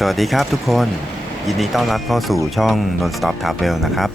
สวัสดีครับทุกคนยินดีต้อนรับเข้าสู่ช่อง Non Stop Travel นะครับ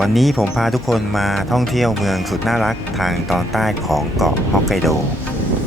วันนี้ผมพาทุกคนมาท่องเที่ยวเมืองสุดน่ารักทางตอนใต้ของเกาะฮอกไกโด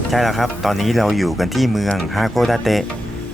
ใช่แล้วครับ ตอนนี้เราอยู่กันที่เมืองฮาโกดาเตะ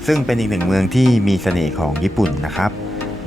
ซึ่งเป็นอีกหนึ่งเมืองที่มีเสน่ห์ของญี่ปุ่นนะครับ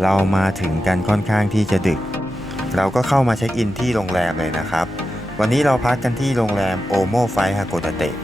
เรามาถึงกันค่อนข้างที่จะดึก เราก็เข้ามาเช็คอินที่โรงแรมเลยนะครับ วันนี้เราพักกันที่โรงแรมโอโมไฟฮาโกดาเตะ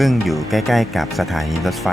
ซึ่งอยู่ใกล้ ๆ กับสถานีรถไฟ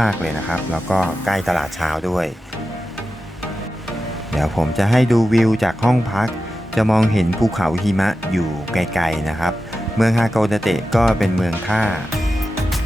มาก ๆ เลยนะครับ แล้วก็ใกล้ตลาดเช้าด้วย เดี๋ยวผมจะให้ดูวิวจากห้องพัก จะมองเห็นภูเขาหิมะอยู่ไกล ๆ นะครับ เมืองฮาโกดาเตะก็เป็นเมืองท่า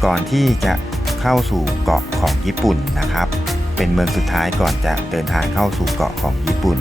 ก่อนที่จะเข้าสู่เกาะของญี่ปุ่นนะครับ เป็นเมืองสุดท้ายก่อนจะเดินทางเข้าสู่เกาะของญี่ปุ่น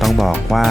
ต้องบอกว่า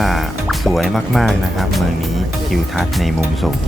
สวยมากๆนะครับ เมืองนี้ทิวทัศน์ในมุมสูง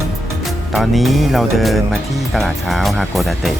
ตอนนี้เราเดินมาที่ตลาดเช้าฮาโกดาเตะ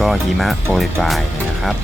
ก็หิมะโปรยปลายนะครับ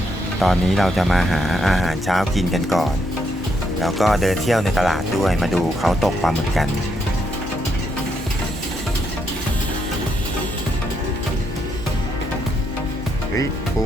ตอนนี้เราจะมาหาอาหารเช้ากินกันก่อน แล้วก็เดินเที่ยวในตลาดด้วยมาดูเขาตกปลาหมึกกันเฮ้ยปู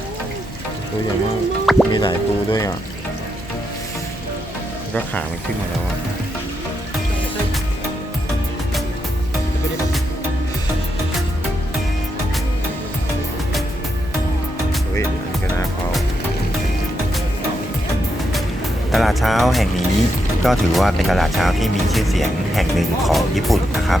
ตลาดเช้าแห่งนี้ก็ถือว่าเป็นตลาดเช้าที่มีชื่อเสียงแห่งหนึ่งของญี่ปุ่นนะครับ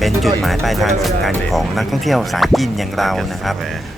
เป็นจุดหมายปลายทางสำคัญของนักท่องเที่ยวสายกินอย่างเรานะครับ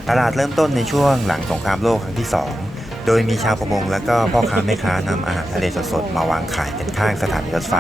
ตลาดเริ่มต้นในช่วงหลังสงครามโลกครั้งที่ 2 โดยมีชาวประมงและก็พ่อค้าแม่ค้านำอาหารทะเลสดๆมาวางขายกันข้างสถานีรถไฟ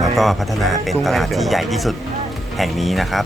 แล้วก็พัฒนาเป็นตลาดที่ใหญ่ที่สุดแห่งนี้นะครับ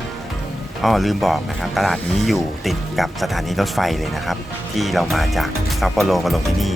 อ้อลืมบอกนะครับ ตลาดนี้อยู่ติดกับสถานีรถไฟเลยนะครับ ที่เรามาจากซัปโปโรมาลงที่นี่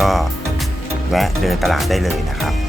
ก็ แวะเดินตลาดได้เลยนะครับ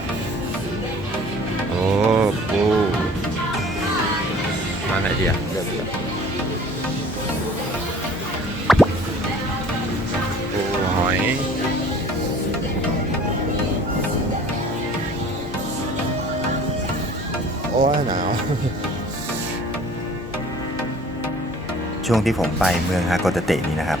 ช่วงที่ผมไปเมืองฮาโกตเตะนี่นะครับ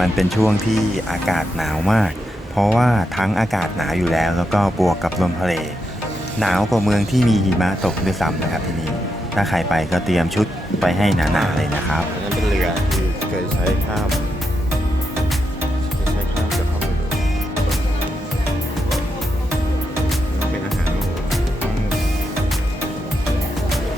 มันเป็นช่วงที่อากาศหนาวมาก เพราะว่าทั้งอากาศหนาวอยู่แล้ว แล้วก็บวกกับลมทะเล หนาวกว่าเมืองที่มีหิมะตกด้วยซ้ำนะครับที่นี่ถ้าใครไปก็เตรียมชุดไปให้หนาๆเลยนะครับนนั้นเป็นเรือที่เคยใช้ข้าม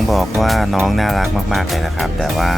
ต้องบอกว่าน้องน่ารักมาก ๆเลยนะครับ แต่ว่า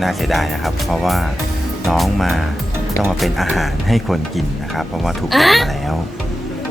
น่าเสียดายนะครับ เพราะว่าน้องมาต้องมาเป็นอาหารให้คนกินนะครับ เพราะว่าถูกจับมาแล้ว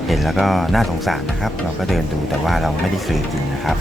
เห็นแล้วก็น่าสงสารนะครับ เราก็เดินดูแต่ว่าเราไม่ได้ซื้อกินนะครับ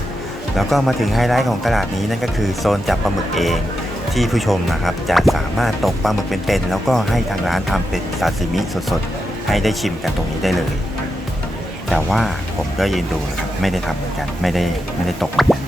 แล้วก็มาถึงไฮไลท์ของตลาดนี้นั่นก็คือโซนจับปลาหมึกเองที่ผู้ชมนะครับจะสามารถตกปลาหมึกเป็นๆแล้วก็ให้ทางร้านทำเป็นซาซิมิสดๆ ให้ได้ชิมกันตรงนี้ได้เลย แต่ว่าผมก็ยืนดูนะครับไม่ได้ทำเหมือนกันไม่ได้ไม่ได้ตกเหมือนกัน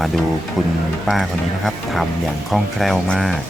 มาดูคุณป้าคนนี้นะครับทำอย่างคล่องแคล่วมาก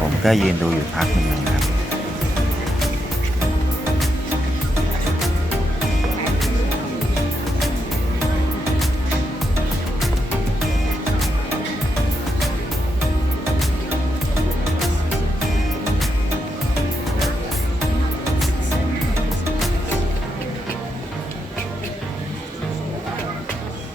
ผมก็ยืนดูอยู่พักหนึ่งนะครับ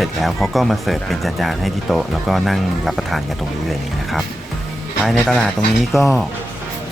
สร็จแล้วเขาก็มาเสิร์ฟเป็นจานๆให้ที่โต๊ะแล้วก็นั่งรับประทานกันตรงนี้เลยนะครับ ภายในตลาดตรงนี้ก็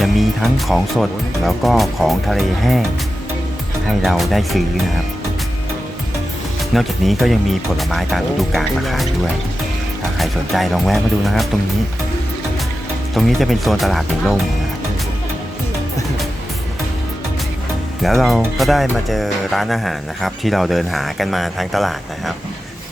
จะมีทั้งของสดแล้วก็ของทะเลแห้งให้เราได้ซื้อนะครับ นอกจากนี้ก็ยังมีผลไม้ตามฤดูกาลมาขายด้วย ถ้าใครสนใจลองแวะมาดูนะครับ ตรงนี้ ตรงนี้จะเป็นโซนตลาดในร่มนะครับแล้วเราก็ได้มาเจอร้านอาหารนะครับ ที่เราเดินหากันมาทั้งตลาดนะครับ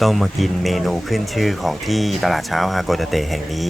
ต้องมากินเมนูขึ้นชื่อของที่ตลาดเช้าฮาโกดาเตะแห่งนี้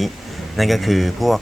นั่นก็คือพวก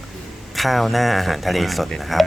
ข้าวหน้าอาหารทะเลสดนะครับ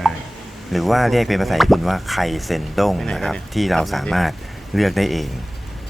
หรือว่าเรียกเป็นภาษาญี่ปุ่นว่าไข่เซนด้งนะครับ ที่เราสามารถเลือกได้เอง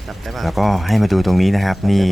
จับได้ป่ะแล้วก็ให้มาดูตรงนี้นะครับ นี่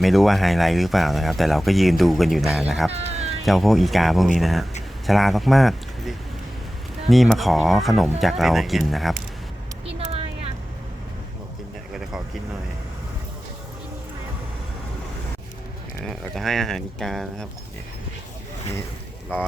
ไม่รู้ว่าไฮไลท์หรือเปล่านะครับ แต่เราก็ยืนดูกันอยู่นานนะครับ เจ้าพวกอีกาพวกนี้นะฮะฉลาดมากๆนี่มาขอขนมจากเรากินนะครับ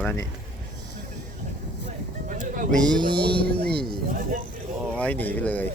แล้วนี่ นี่โอ้ยหนีไปเลย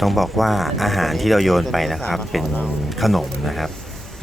ต้องบอกว่าอาหารที่เราโยนไปนะครับ เป็นขนมนะครับ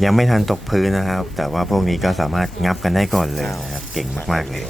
ยังไม่ทันตกพื้นนะครับ แต่ว่าพวกนี้ก็สามารถงับกันได้ก่อนเลยนะครับ เก่งมากๆเลย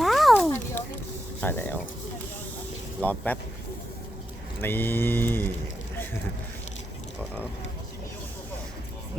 ว้าวใช่แล้วรอแป๊บ นี่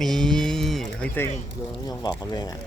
นี่เฮ้ยเต็งโยนยังบอกเขาเลยอะ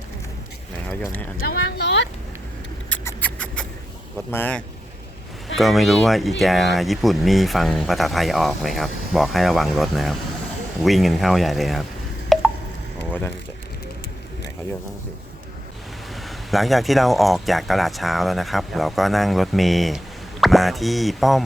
ไหนเขาโยนให้อันระวังรถ รถมา ก็ไม่รู้ว่าอีแกญี่ปุ่นนี่ฟังภาษาไทยออกไหมครับ บอกให้ระวังรถนะครับ วิ่งกันเข้าใหญ่เลยครับ โอ้ดันจะไหนเขาโยนบ้างสิหลังจากที่เราออกจากตลาดเช้าแล้วนะครับ เราก็นั่งรถเมย์มาที่ป้อม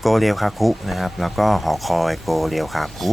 โกเรียวคาคุนะครับ แล้วก็หอคอยโกเรียวคาคุ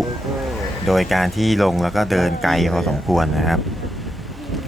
โดยการที่ลงแล้วก็เดินไกลพอสมควรนะครับ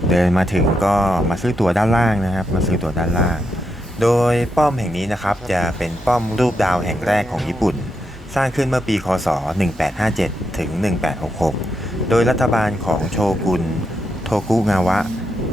เดินมาถึงก็มาซื้อตั๋วด้านล่างนะครับ มาซื้อตั๋วด้านล่าง โดยป้อมแห่งนี้นะครับ จะเป็นป้อมรูปดาวแห่งแรกของญี่ปุ่น สร้างขึ้นเมื่อปีคศ 1857 ถึง 1866 โดยรัฐบาลของโชกุนโทกุงาวะ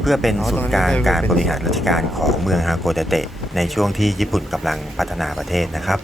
เพื่อเป็นศูนย์กลางการบริหารราชการของเมืองฮาโกดาเตะ ในช่วงที่ญี่ปุ่นกำลังพัฒนาประเทศนะครับ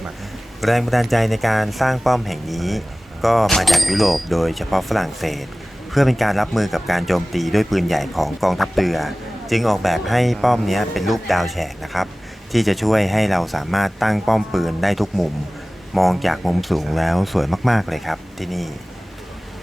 แรงบันดาลใจในการสร้างป้อมแห่งนี้ ก็มาจากยุโรปโดยเฉพาะฝรั่งเศส พื่อเป็นการรับมือกับการโจมตีด้วยปืนใหญ่ของกองทัพเรือ จึงออกแบบให้ป้อมนี้เป็นรูปดาวแฉกนะครับ ที่จะช่วยให้เราสามารถตั้งป้อมปืนได้ทุกมุม มองจากมุมสูงแล้วสวยมากๆเลยครับที่นี่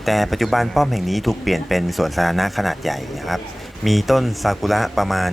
แต่ปัจจุบันป้อมแห่งนี้ถูกเปลี่ยนเป็นสวนสาธารณะขนาดใหญ่นะครับ มีต้นซากุระประมาณ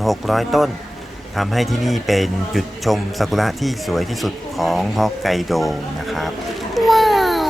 1,600 ต้นทำให้ที่นี่เป็นจุดชมซากุระที่สวยที่สุดของฮอกไกโดนะครับ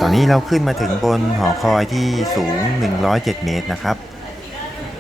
ตอนนี้เราขึ้นมาถึงบนหอคอยที่สูง 107 เมตรนะครับ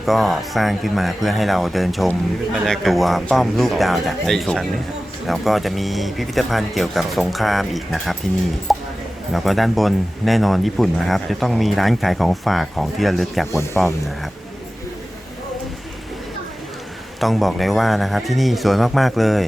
ก็สร้างขึ้นมาเพื่อให้เราเดินชมตัวป้อมรูปดาวจากมุมสูงเรับแล้วก็จะมีพิพิธภัณฑ์เกี่ยวกับสงครามอีกนะครับที่นี่แล้วก็ด้านบนแน่นอนญี่ปุ่นนะครับ จะต้องมีร้านขายของฝากของที่ระลึกจากบนป้อมนะครับ ต้องบอกเลยว่านะครับที่นี่สวยมากๆเลย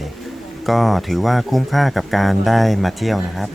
ก็ถือว่าคุ้มค่ากับการได้มาเที่ยวนะครับ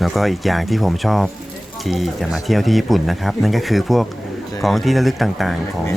แล้วก็อีกอย่างที่ผมชอบที่จะมาเที่ยวที่ญี่ปุ่นนะครับ นั่นก็คือพวกของที่ระลึกต่างๆของ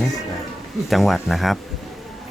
จังหวัดนะครับ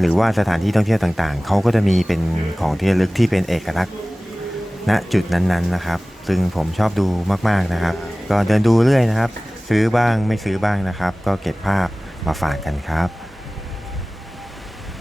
หรือว่าสถานที่ท่องเที่ยวต่างๆ เขาก็จะมีเป็นของที่ระลึกที่เป็นเอกลักษณ์ณจุดนั้นๆนะครับ ซึ่งผมชอบดูมากๆนะครับ ก็เดินดูเรื่อยนะครับ ซื้อบ้างไม่ซื้อบ้างนะครับ ก็เก็บภาพมาฝากกันครับ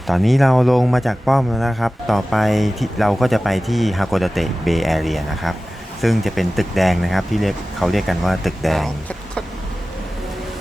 ตอนนี้เราลงมาจากป้อมแล้วนะครับ ต่อไปที่เราก็จะไปที่ฮาโกดเตะเบย์แอเรียนะครับ ซึ่งจะเป็นตึกแดงนะครับ ที่เรียกเขาเรียกกันว่าตึกแดง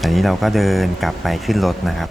ตอนนี้เราก็เดินกลับไปขึ้นรถนะครับ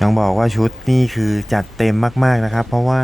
ต้องบอกว่าชุดนี่คือจัดเต็มมากๆนะครับ เพราะว่า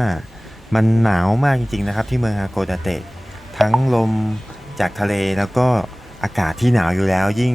มันหนาวมากจริงๆนะครับ ที่เมืองฮาโกดาเตะทั้งลมจากทะเลแล้วก็อากาศที่หนาวอยู่แล้วยิ่ง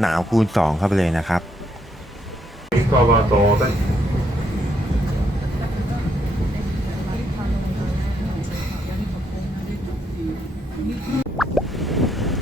หนาวคูณสองเข้าไปเลยนะครับ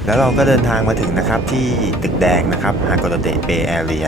แล้วเราก็เดินทางมาถึงนะครับที่ตึกแดงนะครับฮากโดเตเบแอเรีย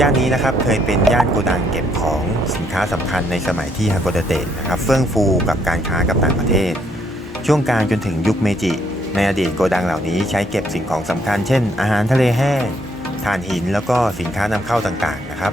ย่านนี้นะครับเคยเป็นย่านโกดังเก็บของสินค้าสำคัญในสมัยที่ฮาโกโดเตนะครับเฟื่องฟูกับการค้ากับต่างประเทศ ช่วงกลางจนถึงยุคเมจิ ในอดีตโกดังเหล่านี้ใช้เก็บสิ่งของสำคัญ เช่น อาหารทะเลแห้งถ่านหินแล้วก็สินค้านำเข้าต่างๆนะครับ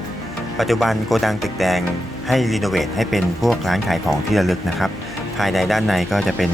ปัจจุบันโกดังตึกแดงให้รีโนเวทให้เป็นพวกร้านขายของที่ระลึกนะครับ ภายในด้านในก็จะเป็น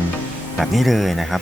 แบบนี้เลยนะครับ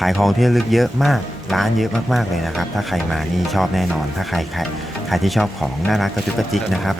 ขายของที่ระลึกเยอะมาก ร้านเยอะมากๆเลยนะครับ ถ้าใครมานี่ชอบแน่นอน ถ้าใครใครใครที่ชอบของน่ารักกระจุกกระจิกนะครับ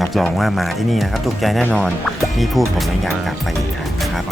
รับรองว่ามาที่นี่นะครับถูกใจแน่นอนนี่พูดผมยังอยากกลับไปอีกครั้งนะครับ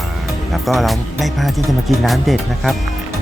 แล้วก็เราไม่พาที่จะมากินร้านเด็ดนะครับ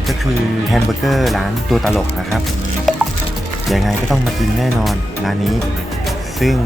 ก็คือแฮมเบอร์เกอร์ร้านตัวตลกนะครับยังไงก็ต้องมากินแน่นอนร้านนี้ ซึ่ง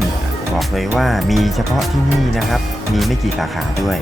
บอกเลยว่ามีเฉพาะที่นี่นะครับ มีไม่กี่สาขาด้วย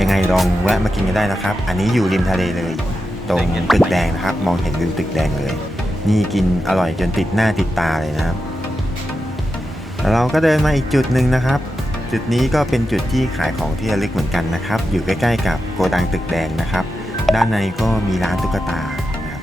ยังไงลองแวะมากินกันได้นะครับ อันนี้อยู่ริมทะเลเลย ตรงตึกแดงนะครับ มองเห็นวิวตึกแดงเลย นี่กินอร่อยจนติดหน้าติดตาเลยนะครับ เราก็เดินมาอีกจุดหนึ่งนะครับ จุดนี้ก็เป็นจุดที่ขายของที่ระลึกเหมือนกันนะครับ อยู่ใกล้ๆกับโกดังตึกแดงนะครับ ด้านในก็มีร้านตุ๊กตานะครับ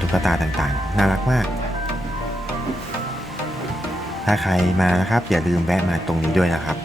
ตุ๊กตาต่างๆ น่ารักมาก ถ้าใครมานะครับ อย่าลืมแวะมาตรงนี้ด้วยนะครับ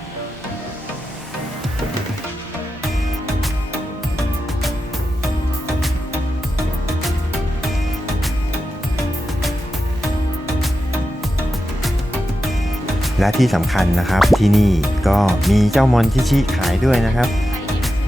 และที่สำคัญนะครับที่นี่ก็มีเจ้ามอนชิชิขายด้วยนะครับ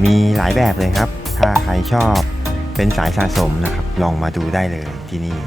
มีหลายแบบเลยครับ ถ้าใครชอบเป็นสายสะสมนะครับ ลองมาดูได้เลยที่นี่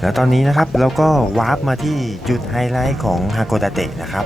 แล้วตอนนี้นะครับเราก็วาร์ปมาที่จุดไฮไลท์ของฮาโกดาเตะนะครับ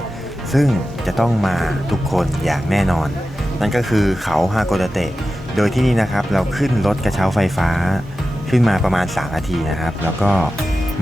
ซึ่งจะต้องมาทุกคนอย่างแน่นอน นั่นก็คือเขาฮาโกดาเตะโดยที่นี่นะครับเราขึ้นรถกระเช้าไฟฟ้าขึ้นมาประมาณ 3 นาทีนะครับ แล้วก็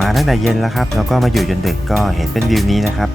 มาตั้งแต่เย็นแล้วครับ แล้วก็มาอยู่จนดึกก็เห็นเป็นวิวนี้นะครับ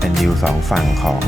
เป็นวิวสองฝั่งของ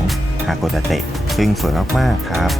ฮาโกดาเตะซึ่งสวยมากๆครับ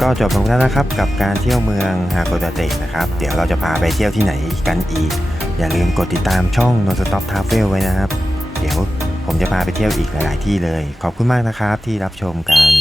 ก็จบลงแล้วนะครับกับการเที่ยวเมืองฮาโกดาเตะนะครับ เดี๋ยวเราจะพาไปเที่ยวที่ไหนกันอีก อย่าลืมกดติดตามช่อง Non Stop Travel ไว้นะครับ เดี๋ยวผมจะพาไปเที่ยวอีกหลาย ๆ ที่เลย ขอบคุณมากนะครับที่รับชมกัน